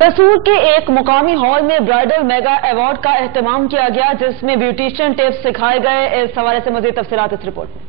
قصور کے ایک مقامی ہال میں برائڈل میگا ایوارڈ کا اہتمام کیا گیا، جس میں بیوٹیشن ٹیپس سکھائے گئے۔ اس حوالے سے مزید تفصیلات اس رپورٹ میں۔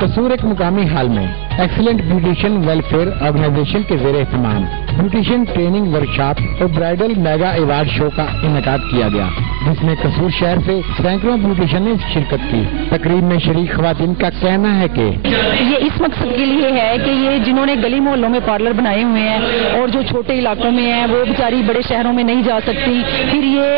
قصور ایک مقامی حال میں ایکسلنٹ بیوٹیشن ویلفیئر آرگنائزیشن کے زیر اہتمام۔ بیوٹیشین ٹریننگ ورکشاپ اور برائڈل میگا ایوارڈ شو کا انعقاد کیا گیا، جس میں قصور شہر سے سینکڑوں بیوٹیشن نے شرکت کی۔ تقریب میں شریک خواتین کا کہنا ہے کہ یہ اس مقصد کے لیے ہے کہ یہ جنہوں نے گلی محلوں میں پارلر بنائے ہوئے ہیں اور جو چھوٹے علاقوں میں ہیں، وہ بیچاری بڑے شہروں میں نہیں جا سکتی۔ پھر یہ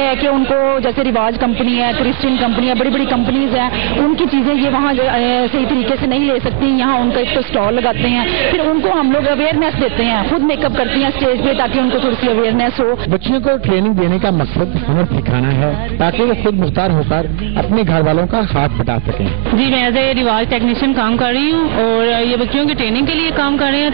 ہے کہ ان کو جیسے رواج کمپنی ہے کرسچن کمپنی ہے بڑی بڑی کمپنیز ہیں، ان کی چیزیں یہ وہاں صحیح طریقے سے نہیں لے سکتی۔ یہاں ان کا ایک تو اسٹال لگاتے ہیں، پھر ان کو ہم لوگ اویئرنیس دیتے ہیں، خود میک اپ کرتی ہیں اسٹیج پہ تاکہ ان کو تھوڑی سی اویئرنیس ہو۔ بچیوں کو ٹریننگ دینے کا مقصد ہنر سکھانا ہے تاکہ وہ خود مختار ہو کر اپنے گھر والوں کا ہاتھ بٹا سکیں۔ جی میں ایز اے رواج ٹیکنیشین کام کر رہی ہوں اور یہ بچیوں کی ٹریننگ کے لیے کام کر رہے ہیں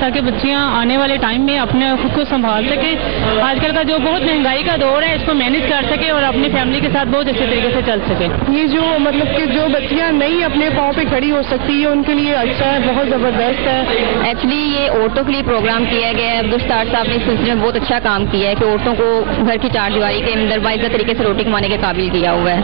تاکہ بچیاں آنے والے ٹائم میں اپنے خود کو سنبھال سکیں۔ آج کل کا جو بہت مہنگائی کا دور ہے اس کو مینج کر سکے اور اپنی فیملی کے ساتھ بہت اچھے طریقے سے چل سکے یہ جو مطلب کہ جو بچیاں نہیں اپنے پاؤں پہ کھڑی ہو سکتی ہے ان کے لیے اچھا ہے بہت زبردست ہے۔ ایکچولی یہ عورتوں کے لیے پروگرام کیا گیا ہے۔ عبدالستار صاحب نے اس سلسلے میں بہت اچھا کام کیا ہے کہ عورتوں کو گھر کی چار دیواری کے اندر باعزہ طریقے سے روٹی کمانے کے قابل کیا ہوا ہے۔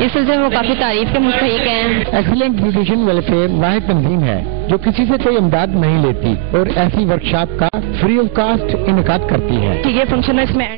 اس سلسلے میں وہ کافی تعریف کے مستحق ہیں۔ ایکسلنٹ بیوٹیشن ویلفیئر واحد تنظیم ہے جو کسی سے کوئی امداد نہیں لیتی اور ایسی ورکشاپ کا فری آف کاسٹ انعقاد کرتی ہے۔ یہ فنکشن ہے اس میں